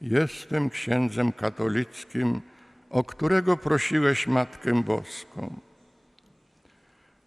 Jestem księdzem katolickim, o którego prosiłeś Matkę Boską.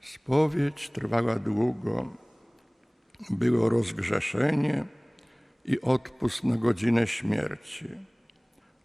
Spowiedź trwała długo. Było rozgrzeszenie i odpust na godzinę śmierci.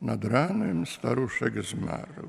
Nad ranem staruszek zmarł.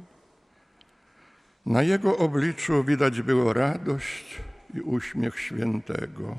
Na jego obliczu widać było radość i uśmiech świętego.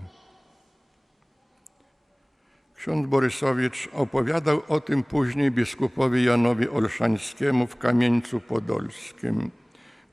Ksiądz Borysowicz opowiadał o tym później biskupowi Janowi Olszańskiemu w Kamieńcu Podolskim,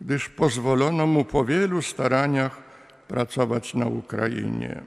gdyż pozwolono mu po wielu staraniach pracować na Ukrainie.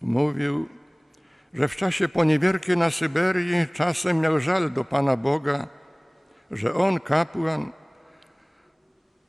Mówił, że w czasie poniewierki na Syberii czasem miał żal do Pana Boga, że on, kapłan,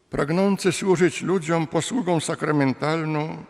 pragnący służyć ludziom posługą sakramentalną,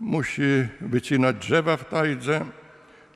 musi wycinać drzewa w tajdze,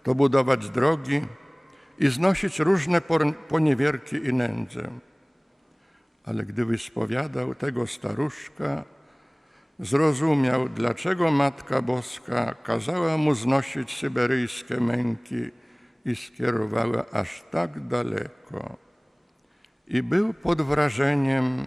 to budować drogi i znosić różne poniewierki i nędzę. Ale gdy wyspowiadał tego staruszka, zrozumiał, dlaczego Matka Boska kazała mu znosić syberyjskie męki i skierowała aż tak daleko. I był pod wrażeniem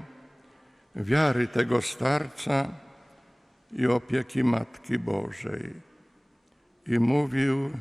wiary tego starca i opieki Matki Bożej. I mówił,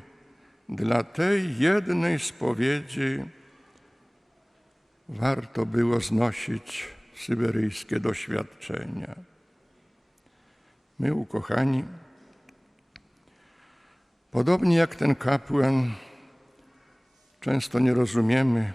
dla tej jednej spowiedzi warto było znosić syberyjskie doświadczenia. My, ukochani, podobnie jak ten kapłan, często nie rozumiemy,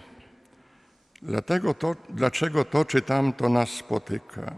dlatego to, dlaczego to czy tamto nas spotyka.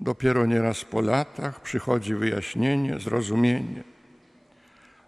Dopiero nieraz po latach przychodzi wyjaśnienie, zrozumienie.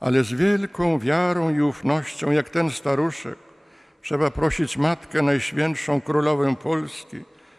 Ale z wielką wiarą i ufnością, jak ten staruszek, trzeba prosić Matkę Najświętszą Królowę Polski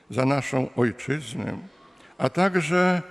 za naszą ojczyznę, a także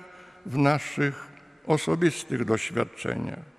w naszych osobistych doświadczeniach.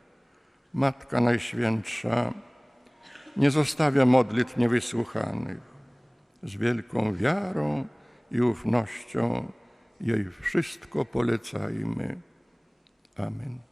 Matka Najświętsza nie zostawia modlitw niewysłuchanych. Z wielką wiarą i ufnością jej wszystko polecajmy. Amen.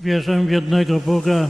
Wierzę w jednego Boga,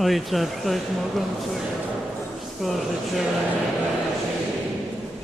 Ojca Wszechmogącego, Stworzyciela nieba i ziemi,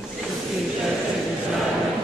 wszystkich rzeczy widzialnych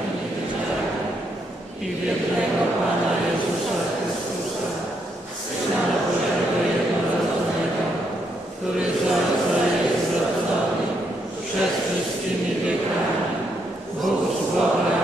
i i w jednego Pana Jezusa Chrystusa, Syna Bożego jednorodzonego, który z Ojca jest zrodzony przed wszystkimi wiekami, Bóg z Boga,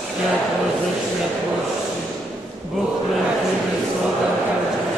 światło ze światłości, Bóg prawdziwy z Boga prawdziwego,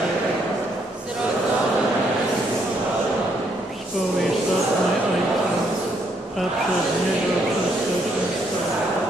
współistotny Ojca, a przez Niego wszystko się stało.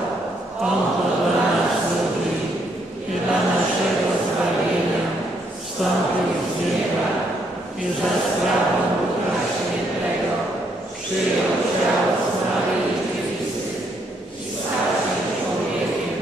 On to dla nas ludzi i dla naszego zbawienia wstąpił z nieba i za sprawą Ducha Świętego przyjął ciało z Maryi Jezus i stał się człowiekiem,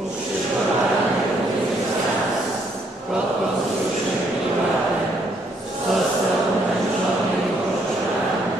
ukrzyżowany był za nas pod Poncjuszem Piłatem, został umęczony i poszarany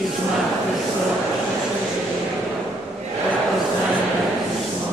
i zmartwychwstał trzeciego jak oznajmia Pismo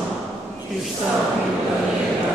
i wstąpił do nieba,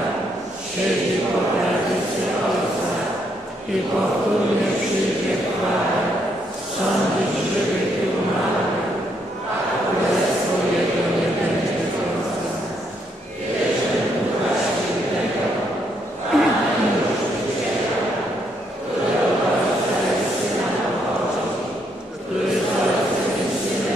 siedzi po prawicy Ojca i powtórnie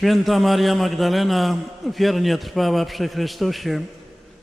Święta Maria Magdalena wiernie trwała przy Chrystusie.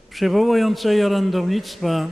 Przywołując jej orędownictwa,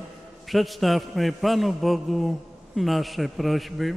przedstawmy Panu Bogu nasze prośby.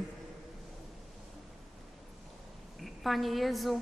Panie Jezu,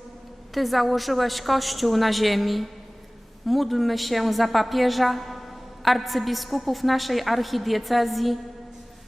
Ty założyłeś Kościół na ziemi. Módlmy się za papieża, arcybiskupów naszej archidiecezji,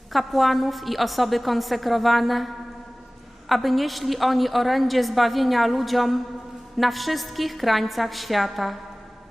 kapłanów i osoby konsekrowane, aby nieśli oni orędzie zbawienia ludziom na wszystkich krańcach świata.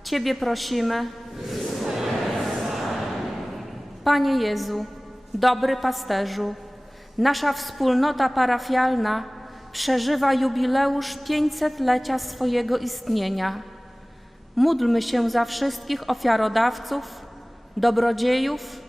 Ciebie prosimy. Panie Jezu, dobry pasterzu, nasza wspólnota parafialna przeżywa jubileusz 500-lecia swojego istnienia. Módlmy się za wszystkich ofiarodawców, dobrodziejów,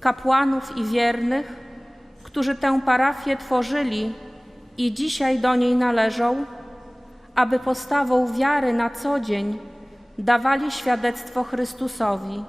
kapłanów i wiernych, którzy tę parafię tworzyli i dzisiaj do niej należą, aby postawą wiary na co dzień dawali świadectwo Chrystusowi.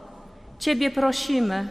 Ciebie prosimy.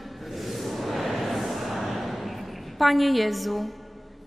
Panie Jezu,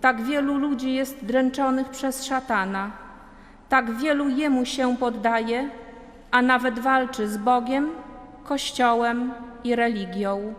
tak wielu ludzi jest dręczonych przez szatana, tak wielu jemu się poddaje, a nawet walczy z Bogiem, Kościołem i religią.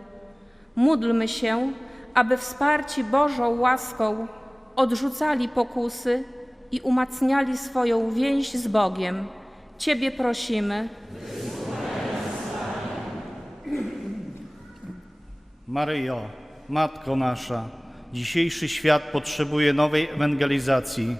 Módlmy się, aby wsparci Bożą łaską odrzucali pokusy i umacniali swoją więź z Bogiem. Ciebie prosimy. Maryjo, Matko nasza, dzisiejszy świat potrzebuje nowej ewangelizacji.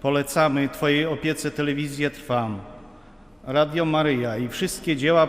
Polecamy Twojej opiece telewizję Trwam, Radio Maryja i wszystkie dzieła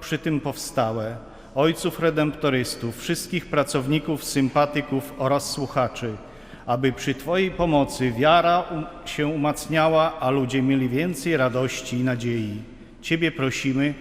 przy tym powstałe, ojców redemptorystów, wszystkich pracowników, sympatyków oraz słuchaczy, aby przy Twojej pomocy wiara um- się umacniała, a ludzie mieli więcej radości i nadziei. Ciebie prosimy,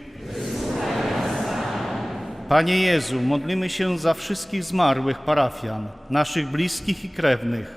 Panie Jezu, modlimy się za wszystkich zmarłych parafian, naszych bliskich i krewnych,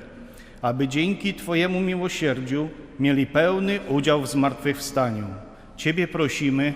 aby dzięki Twojemu miłosierdziu mieli pełny udział w zmartwychwstaniu. Ciebie prosimy.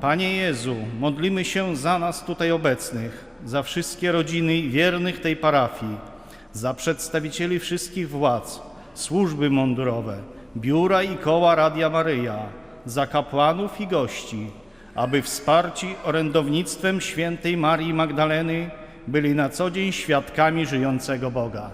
Panie Jezu, modlimy się za nas tutaj obecnych, za wszystkie rodziny wiernych tej parafii, za przedstawicieli wszystkich władz, służby mundurowe, biura i koła Radia Maryja, za kapłanów i gości, aby wsparci orędownictwem świętej Marii Magdaleny byli na co dzień świadkami żyjącego Boga.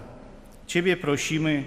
Ciebie prosimy,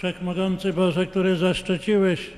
Wszechmogący Boże, który zaszczyciłeś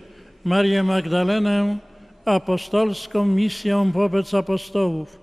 Marię Magdalenę apostolską misją wobec apostołów,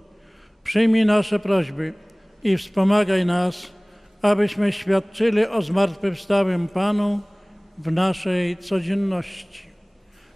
przyjmij nasze prośby i wspomagaj nas, abyśmy świadczyli o zmartwychwstałym Panu w naszej codzienności.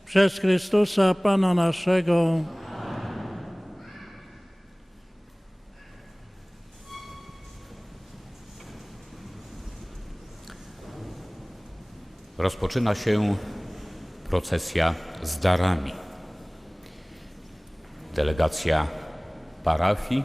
Przez Chrystusa Pana naszego. Rozpoczyna się procesja z darami. Delegacja parafii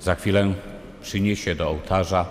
za chwilę przyniesie do ołtarza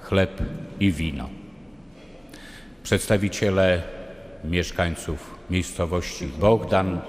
chleb i wino. Przedstawiciele mieszkańców miejscowości Bogdan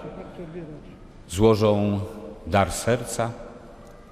złożą dar serca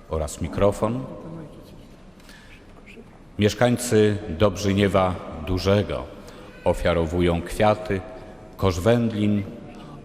oraz mikrofon. Mieszkańcy Dobrzyniewa Dużego ofiarowują kwiaty, kosz wędlin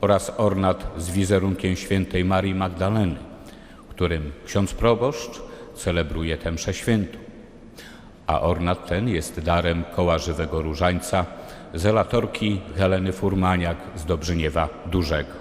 oraz ornat z wizerunkiem świętej Marii Magdaleny, którym ksiądz proboszcz celebruje tę mszę świętą. A ornat ten jest darem koła żywego różańca zelatorki Heleny Furmaniak z Dobrzyniewa Dużego.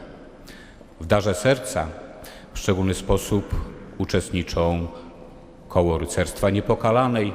W darze serca w szczególny sposób uczestniczą koło rycerstwa niepokalanej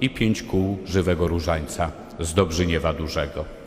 i pięć kół żywego różańca z Dobrzyniewa Dużego.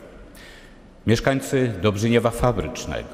Mieszkańcy Dobrzyniewa Fabrycznego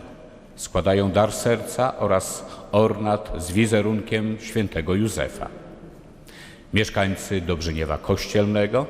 składają dar serca oraz ornat z wizerunkiem świętego Józefa. Mieszkańcy Dobrzyniewa Kościelnego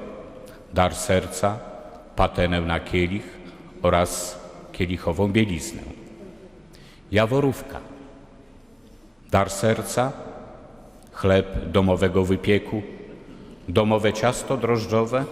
dar serca, patenę na kielich oraz kielichową bieliznę. Jaworówka dar serca, chleb domowego wypieku, domowe ciasto drożdżowe,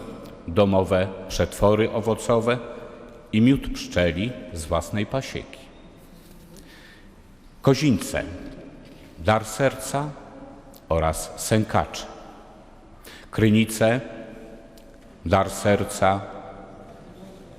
domowe przetwory owocowe i miód pszczeli z własnej pasieki. Kozińce, dar serca oraz sękacze. Krynice, dar serca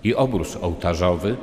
i obrus ołtarzowy.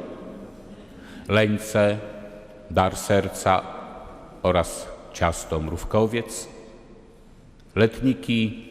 Leńce, dar serca oraz ciasto mrówkowiec. Letniki,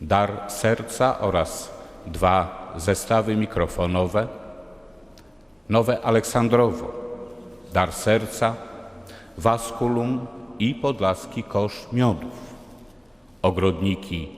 dar serca oraz dwa zestawy mikrofonowe. Nowe Aleksandrowo, dar serca, Waskulum i podlaski kosz miodów, ogrodniki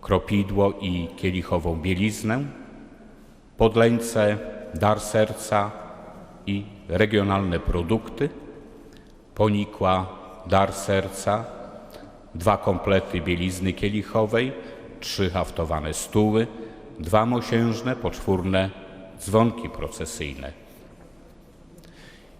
kropidło i kielichową bieliznę, podleńce dar serca i regionalne produkty, ponikła dar serca, dwa komplety bielizny kielichowej, trzy haftowane stuły, dwa mosiężne, poczwórne dzwonki procesyjne.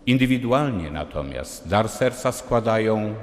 Indywidualnie natomiast dar serca składają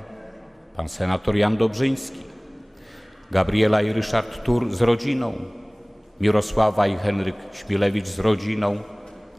pan senator Jan Dobrzyński, Gabriela i Ryszard Tur z rodziną, Mirosława i Henryk Śmielewicz z rodziną,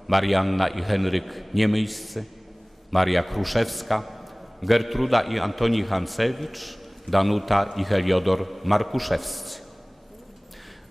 Marianna i Henryk Niemyjscy, Maria Kruszewska, Gertruda i Antoni Hancewicz, Danuta i Heliodor Markuszewscy.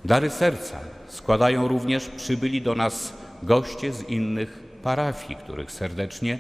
Dary serca składają również przybyli do nas goście z innych parafii, których serdecznie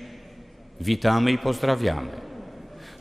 witamy i pozdrawiamy.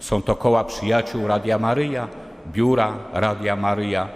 Są to koła przyjaciół Radia Maryja, biura Radia Maryja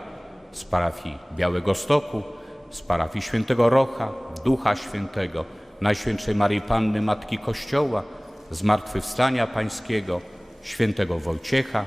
z parafii Białego Stoku, z parafii Świętego Rocha, Ducha Świętego, Najświętszej Maryi Panny Matki Kościoła, Zmartwychwstania Pańskiego, Świętego Wojciecha,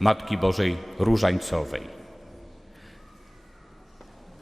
Matki Bożej Różańcowej.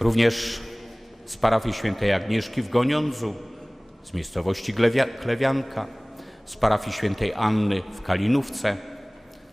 Również z parafii Świętej Agnieszki w Goniądzu, z miejscowości Klewianka, z parafii Świętej Anny w Kalinówce,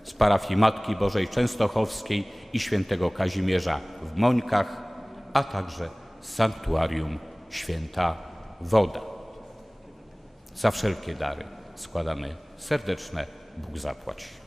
z parafii Matki Bożej Częstochowskiej i Świętego Kazimierza w Mońkach, a także z sanktuarium Święta Woda. Za wszelkie dary składamy serdeczne Bóg zapłać.